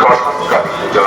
শ্মশানকালী পূজা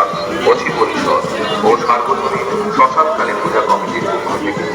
পরিষদ ও সার্বজনীন শ্মশানকালী পূজা কমিটির পক্ষ থেকে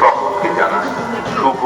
সকলকে শুভ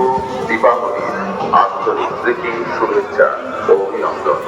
দীপাবলির আন্তরিক শুভেচ্ছা অভিনন্দন।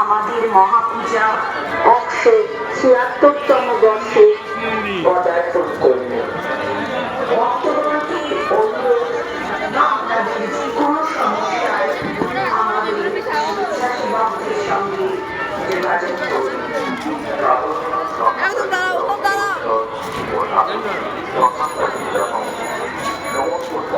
আমাদের মহাপূজা অক্ষে ছিয়াত্তরতম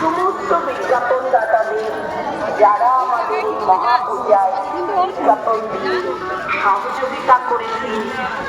সমস্ত বিজ্ঞাপন দাতাদের যারা আমাদের মহাপূজায় বিজ্ঞাপন সহযোগিতা করেছেন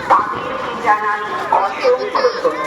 তাদেরকে জানাই অসংখ্য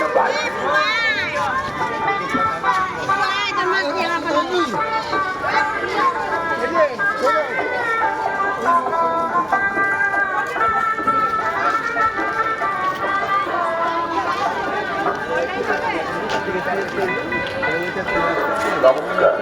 নমস্কার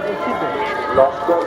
লস্কর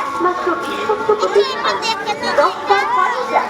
একমাত্র বিশ্বস্ত প্রতিষ্ঠান Roskar furniture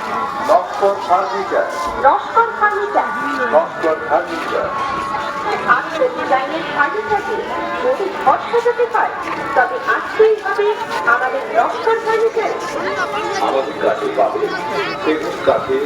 Laskar furniture. Roskar furniture. Laskar furniture. আজকে ডিজাইনের ফার্নিচারকে যদি ঘর সাজাতে হয় তবে আসতেই হবে আমাদের রস্কর ফার্নিচার। আমাদের কাছে পাবে সেগুন কাঠে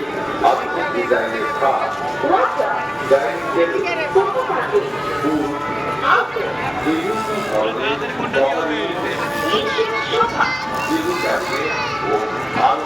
আধুনিক ডিজাইনের খাট ডাইনিং টেবিল সোফা কাঠের টুল আউটডোর বিভিন্ন ধরনের সোফা টিভি ও আরও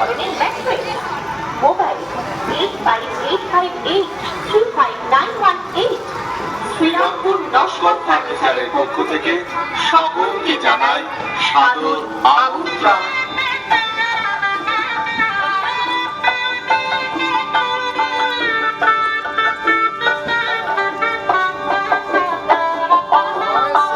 ধরনের mattress mobile eight five eight five eight three five nine one eight Shrirampur Naskar ফার্নিচারের পক্ষ থেকে সকলকে জানাই সাদর আমন্ত্রণ।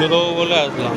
পুজো দেবো বলে আসলাম।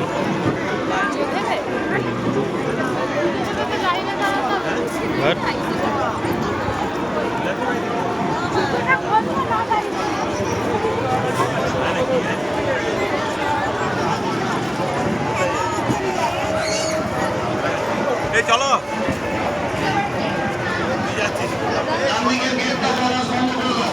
এই চলো।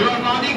এবার বাদিক